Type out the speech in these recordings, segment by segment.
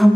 This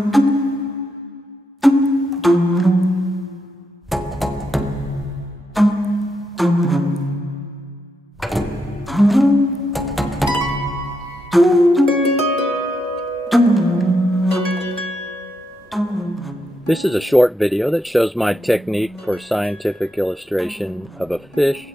is a short video that shows my technique for scientific illustration of a fish.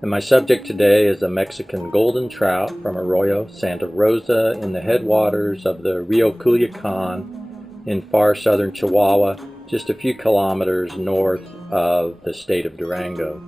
And my subject today is a Mexican golden trout from Arroyo Santa Rosa in the headwaters of the Rio Culiacan in far southern Chihuahua just a few kilometers north of the state of Durango.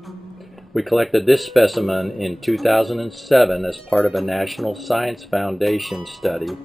We collected this specimen in 2007 as part of a National Science Foundation study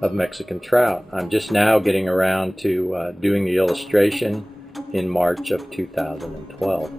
of Mexican trout. I'm just now getting around to uh, doing the illustration in March of 2012.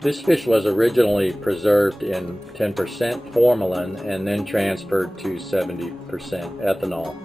This fish was originally preserved in 10% formalin and then transferred to 70% ethanol.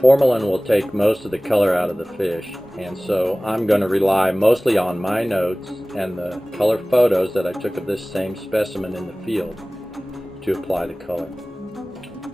Formalin will take most of the color out of the fish, and so I'm going to rely mostly on my notes and the color photos that I took of this same specimen in the field to apply the color.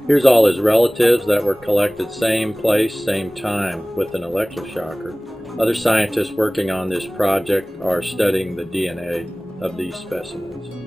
Here's all his relatives that were collected same place, same time with an electroshocker. Other scientists working on this project are studying the DNA of these specimens.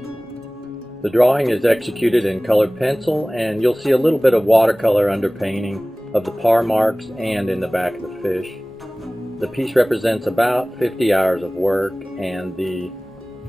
The drawing is executed in colored pencil and you'll see a little bit of watercolor underpainting of the parr marks and in the back of the fish. The piece represents about 50 hours of work and the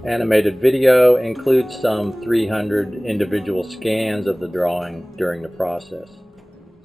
Animated video includes some 300 individual scans of the drawing during the process.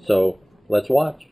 So let's watch.